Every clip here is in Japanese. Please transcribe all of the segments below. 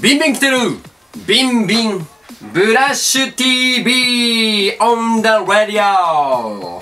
ビンビン来てる。ビンビンブラッシュ TV on the radio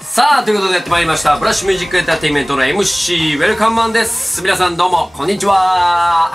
さあということでやってまいりました。ブラッシュミュージックエンターテインメントの MC ウェルカムマンです。皆さんどうもこんにちは。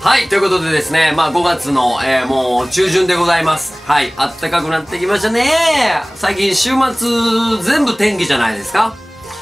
はいということでですねまあ5月の、えー、もう中旬でございます。はいあったかくなってきましたね。最近週末全部天気じゃないですか。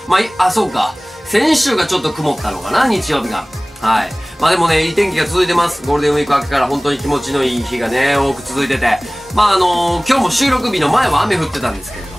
まああそうか。先週がちょっと曇ったのかな日曜日が。はい。まあでもねいい天気が続いてます。ゴールデンウィーク明けから本当に気持ちのいい日がね多く続いてて。まああのー、今日も収録日の前は雨降ってたんですけれども。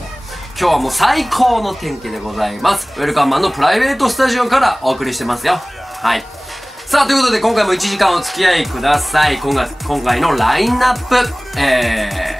今日はもう最高の天気でございます。ウェルカムマンのプライベートスタジオからお送りしてますよ。はい。さあということで今回も1時間お付き合いください。今回今回のラインナップ。え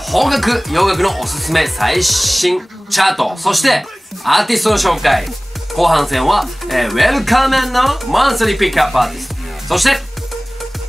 ー、邦楽洋楽のおすすめ最新チャート。そしてアーティストの紹介。後半戦は、えー、ウェルカムマンのマンスリーピックアップアーティスト。そして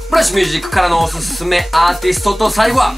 ブラッシュミュージックからのおすすめアーティストと最後は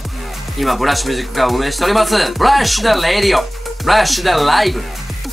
今ブラッシュミュージックが運営しておりますブラッシュダレディオブラッシュダライブ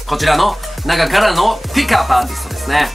こちらの中からのピックアップアーティストですね、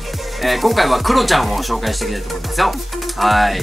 えー、今回はクロちゃんを紹介していきたいと思いますよ。はい。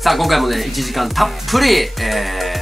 さあ今回もね1時間たっぷり、えー、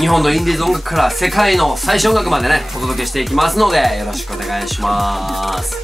日本のインディーズ音楽から世界の最新音楽までねお届けしていきますのでよろしくお願いします。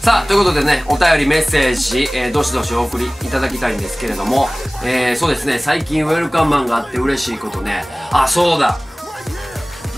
さあということでねお便りメッセージ、えー、どしどしお送りいただきたいんですけれども、えー、そうですね最近ウェルカムマンがあって嬉しいことね。あそうだ。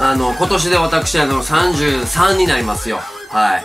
あの今年で私あの33になりますよ。はい。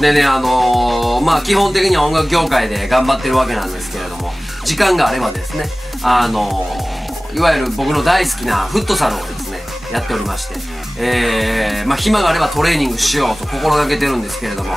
でねあのー、まあ基本的には音楽業界で頑張ってるわけなんですけれども時間があればですねあのー、いわゆる僕の大好きなフットサルをですねやっておりましてえー、まあ暇があればトレーニングしようと心がけてるんですけれども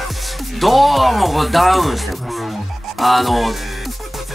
どうもこれダウンしてます。あの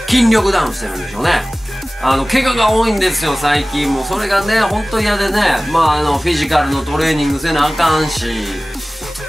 筋力ダウンしてるんでしょうね。あの怪我が多いんですよ最近も。うそれがねほんと嫌でねまああのフィジカルのトレーニングせなあかんし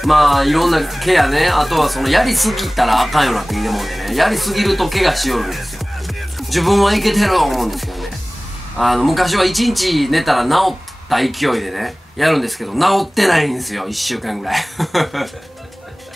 まあいろんなケアねあとはそのやりすぎたらあかんよなって言うてもんでねやりすぎると怪我しよるんですよ。自分はいけてると思うんですけどあの昔は1日寝たら治った勢いでねやるんですけど治ってないんですよ1週間ぐらい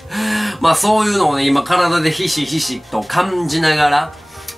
まあそういうのをね、今体でひしひしと感じながら、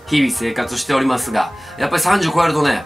日々生活しておりますが、やっぱり30超えるとね、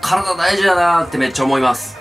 体大事だなーってめっちゃ思います。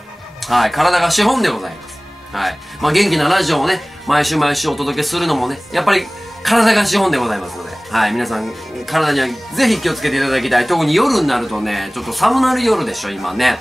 はい、体が資本でございます。はい。まあ元気なラジオをね、毎週毎週お届けするのもね、やっぱり体が資本でございますので、はい、皆さん、体にはぜひ気をつけていただきたい。特に夜になるとね、ちょっと寒なる夜でしょ、今ね。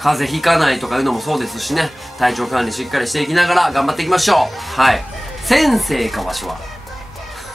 風邪ひかないとかいうのもそうですしね、体調管理しっかりしていきながら頑張っていきましょう。はい。先生かわしは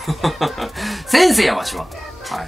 先生やわしははい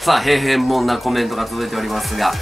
さあ平々凡なコメントが続いておりますが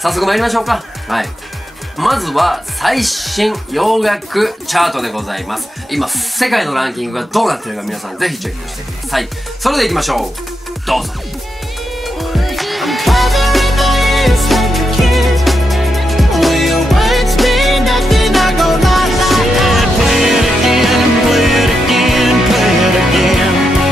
早速参りましょうかはいまずは最新洋楽チャートでございます。今世界のランキングがどうなってるか皆さんぜひチェックしてください。それではいきましょう。どうぞ。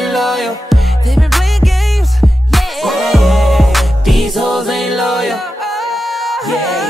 ain't loyal. They been playing games, yeah. yeah, yeah. These hoes ain't loyal. Yeah,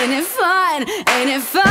Ain't it fun? Ain't it fun?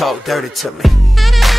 Talk dirty to me.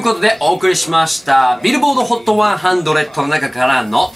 いうことでお送りしました、ビルボード HOT100 の中からの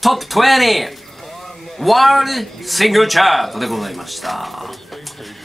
トップ20ワールドシングルチャートでございました。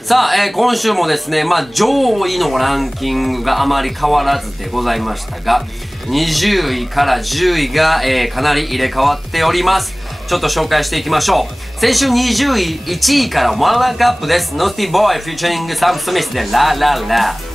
さあ、えー今週もですね、まあ上位のランキングがあまり変わらずでございましたが、20位から10位が、えーかなり入れ替わっております。ちょっと紹介していきましょう。先週20位、21位からワンランクアップです。ノーティボーイ、 featuring サム・スミスで La La La。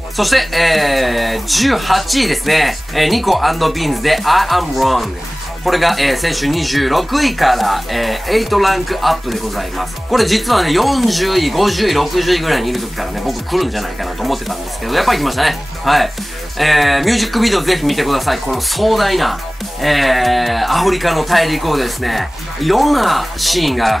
そして、えー、18位ですね、えーニコビーンズで I am wrong これが、えー先週26位から、えー8ランクアップでございます。これ実はね40位50位60位ぐらいにいる時からね僕来るんじゃないかなと思ってたんですけどやっぱり来ましたね。はい。えー、ミュージックビデオぜひ見てください。この壮大なえー、アフリカの大陸をですねいろんなシーンが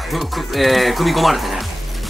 ふく、えー組み込まれてね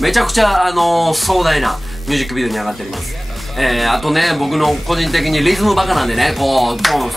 めちゃくちゃ、あのー壮大なミュージックビデオに上がっております。えー、あとね、僕の個人的にリズムバカなんでね、こう、ドン、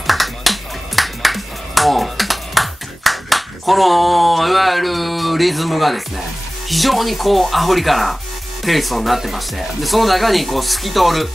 この、いわゆるリズムがですね、非常にこう、アフリカなテイストになってまして、で、その中にこう、透き通る、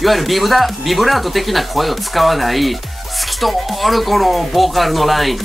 いわゆるビブダ、ビブラート的な声を使わない、透き通るこのボーカルのライン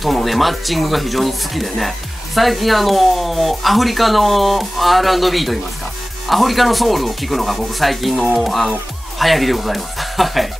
とのね、マッチングが非常に好きでね、最近あのーアフリカの R&B といいますか、アフリカのソウルを聴くのが僕最近の、あの、流行りでございます。はい。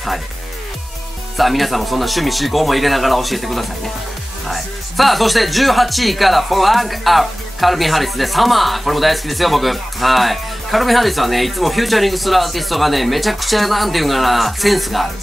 はい。さあ皆さんもそんな趣味思考も入れながら教えてくださいね。はい。さあそして18位からフランクアップ。カルビン・ハリスでサマー。これも大好きですよ僕。はい。カルビン・ハリスはねいつもフューチャリングするアーティストがねめちゃくちゃなんていうかなセンスがある。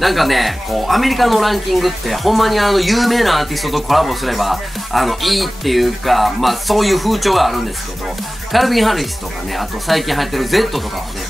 なんかねこうアメリカのランキングってほんまにあの有名なアーティストとコラボすればあのいいっていうかまあそういう風潮があるんですけどカルビン・ハリスとかねあと最近流行ってる Z とかはね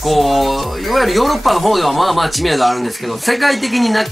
こういわゆるヨーロッパの方ではまあまあ知名度あるんですけど世界的にな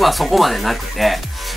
はそこまでなくて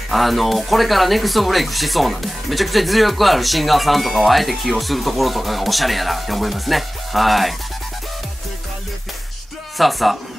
あのこれからネクストブレイクしそうなねめちゃくちゃ実力あるシンガーさんとかをあえて起用するところとかがおしゃれやなって思いますね。はい。さあさあ。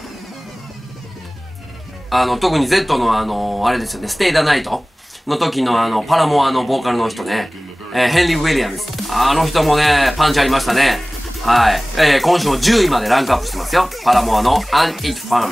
あの特に Z のあのあれですよね Stay the Night の時のあのパラモアのボーカルの人ね、えーヘイリー・ウィリアムズあの人もねパンチありましたね。はい、えー今週も10位までランクアップしてますよ。パラモアの「 Ain't It Fun」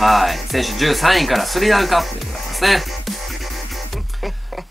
はい。先週13位から3ランクアップでございますね。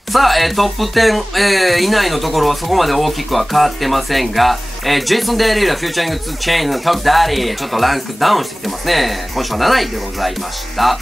さあ、えートップ10、えー以内のところはそこまで大きくは変わってませんが、えージェイソン・デイリーラ、フューチャリング・ツー・チェーンのトップダディ、ちょっとランクダウンしてきてますね。今週は7位でございました。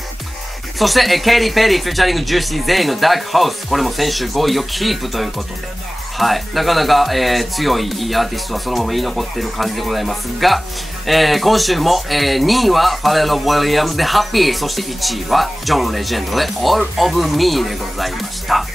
そして、えーケイティ・ペリー、 featuring ジューシー・ジェイの Dark Horse、これも先週5位をキープということで、はい、なかなか、えー強いアーティストはそのまま居残っている感じでございますが、えー今週も、えー2位はファレル・ウィリアムズで Happy、そして1位はジョン・レジェンドで All of Me でございました。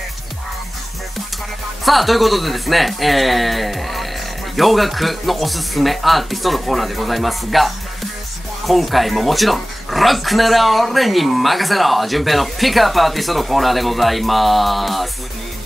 さあということでですね、えー、洋楽のおすすめアーティストのコーナーでございますが今回ももちろんロックなら俺に任せろ。順平のピックアップアーティストのコーナーでございます。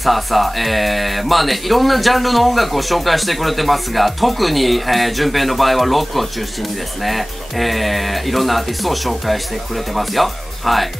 さあさあ、えー、まあねいろんなジャンルの音楽を紹介してくれてますが特に、えー、順平の場合はロックを中心にですね、えー、いろんなアーティストを紹介してくれてますよ。はい。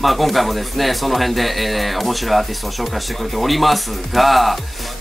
まあ今回もですねその辺で、えー、面白いアーティストを紹介してくれておりますが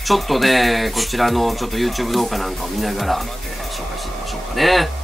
ちょっとねこちらのちょっと YouTube 動画なんかを見ながら、えー紹介していきましょうかね。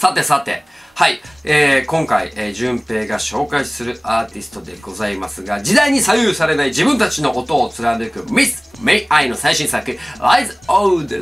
さてさて、はい、えー、今回、えー、順平が紹介するアーティストでございますが、時代に左右されない自分たちの音を貫くミス・メイ・アイの最新作、Rise of the Lion!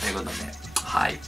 ということで、はい。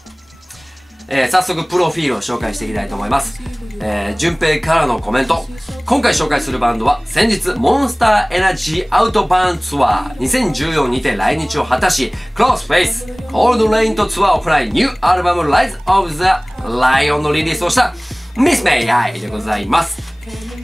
えー、早速プロフィールを紹介していきたいと思います。えー、順平からのコメント。今回紹介するバンドは先日モンスターエナジーアウトバーンツアー2014にて来日を果たし、クロスフェイス、コールドレインとツアーを行い、ニューアルバム Rise of the Lion のリリースをしたミスメイアイでございます。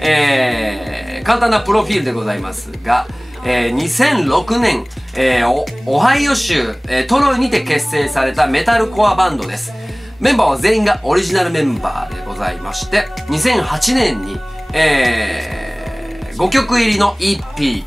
えー、簡単なプロフィールでございますが、えー、2006年、えー、オハイオ州、えー、トロイにて結成されたメタルコアバンドです。メンバーは全員がオリジナルメンバーでございまして、2008年に、えー、5曲入りの EP、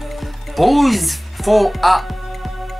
Boys for a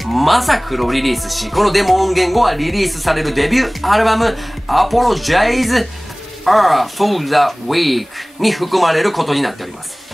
マサクルをリリースし、このデモ音源後はリリースされるデビューアルバム Apologize Are for the Week に含まれることになっております。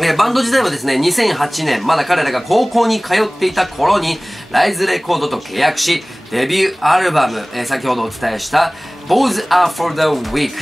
えーバンド自体はですね、2008年、まだ彼らが高校に通っていた頃に、ライズレコードと契約し、デビューアルバム、えー先ほどお伝えした Boys Are For The Week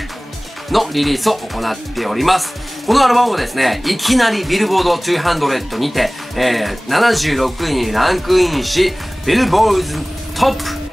のリリースを行っております。このアルバムはですね、いきなりビルボード200にて、えー76位にランクインし、ビルボーズトップ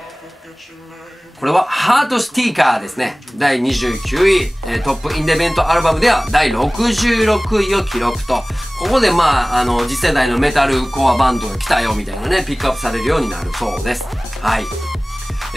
これはハートスティーカーですね。第29位、えートップインデベントアルバムでは第66位を記録と、ここでまあ、あの、次世代のメタルコアバンドが来たよみたいなね、ピックアップされるようになるそうです。はい。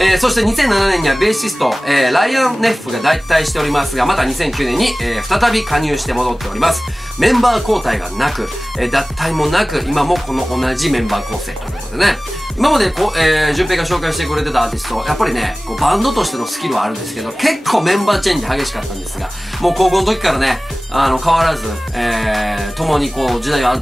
えーそして2007年にはベーシスト、えーライアン・ネッフが脱退しておりますが、また2009年に、えー再び加入して戻っております。メンバー交代がなく、えー脱退もなく、今もこの同じメンバー構成ということでね。今までこう、えー、順平が紹介してくれてたアーティスト、やっぱりね、こうバンドとしてのスキルはあるんですけど、結構メンバーチェンジ激しかったんですが、もう高校の時からね、あの、変わらず、えー、共にこう、時代を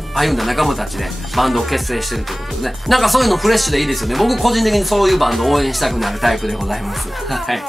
歩んだ仲間たちで、バンドを結成してるということでね。なんかそういうのフレッシュでいいですよね。僕個人的にそういうバンドを応援したくなるタイプでございます。はい。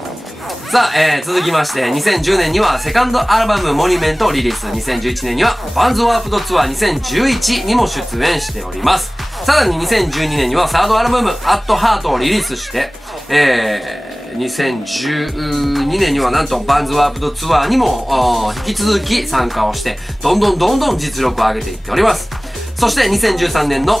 さあ、えー、続きまして、2010年にはセカンドアルバムモニュメントをリリース。2011年にはバンズワープドツアー2011にも出演しております。さらに2012年にはサードアルバム At Heart をリリースして、えー、2012年にはなんと Vans Warped Tour にも引き続き参加をして、どんどんどんどん実力を上げていっております。そして2013年の、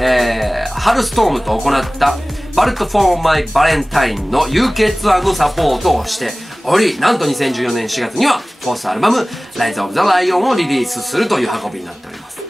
えー、 Halestorm と行った Bullet for My Valentine の UK ツアーのサポートをしており、なんと2014年4月にはフォースアルバム Rise of the Lion をリリースするという運びになっております。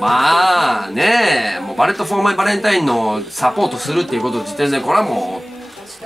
まあねもう Bullet for My Valentine のサポートするっていうこと時点でこれはもう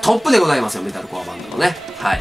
トップでございますよ、メタルコアバンドのね。はい。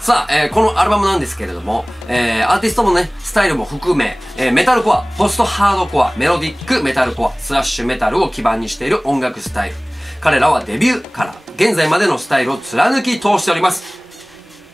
さあ、えーこのアルバムなんですけれども、えーアーティストもね、スタイルも含め、えーメタルコア、ポストハードコア、メロディックメタルコア、スラッシュメタルを基盤にしている音楽スタイル。彼らはデビューから現在までのスタイルを貫き通しております。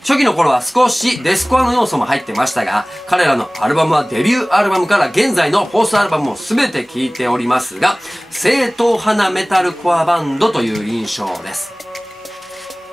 初期の頃は少しデスコアの要素も入ってましたが、彼らのアルバムはデビューアルバムから現在のフォースアルバムを全て聴いておりますが、正統派なメタルコアバンドという印象です。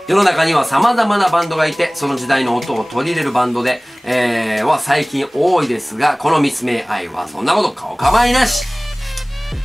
世の中には様々なバンドがいて、その時代の音を取り入れるバンドで、えー、は最近多いですが、このミスメイアイはそんなことお構いなし。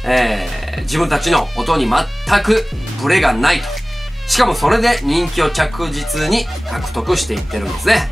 えー、自分たちの音に全くブレがないと。しかもそれで人気を着実に獲得していってるんですね。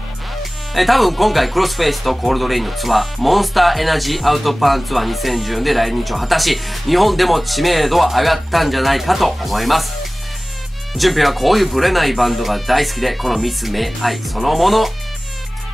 え多分今回クロスフェイスとコールドレインのツアー、モンスターエナジーアウトパンツアー2014で来日を果たし、日本でも知名度は上がったんじゃないかと思います。順平はこういうブレないバンドが大好きで、このミスメアイそのもの、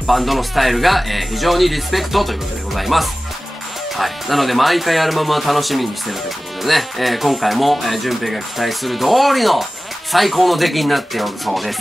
バンドのスタイルが、えー非常にリスペクトということでございます。はい。なので、毎回アルバムは楽しみにしてるということでね、えー今回も、えー、順平が期待する通りの最高の出来になっておるそうです。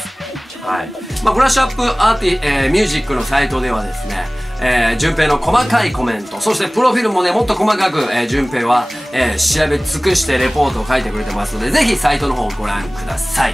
はい。まあ、ブラッシュアップアーティ、えーミュージックのサイトではですね、えー、順平の細かいコメント、そしてプロフィールもね、もっと細かく、えー、順平は、えー調べ尽くしてレポートを書いてくれてますので、ぜひサイトの方をご覧ください。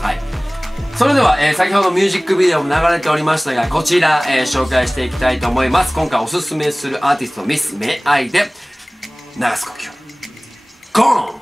はい。それでは、えー先ほどミュージックビデオも流れておりましたが、こちら、えー紹介していきたいと思います。今回おすすめするアーティスト、ミス・メアイで、流す呼吸。ゴーン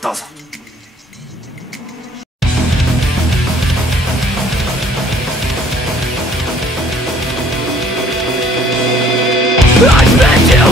どうぞ。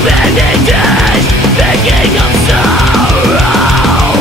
Many days thinking of sorrow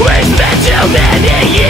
We spent many years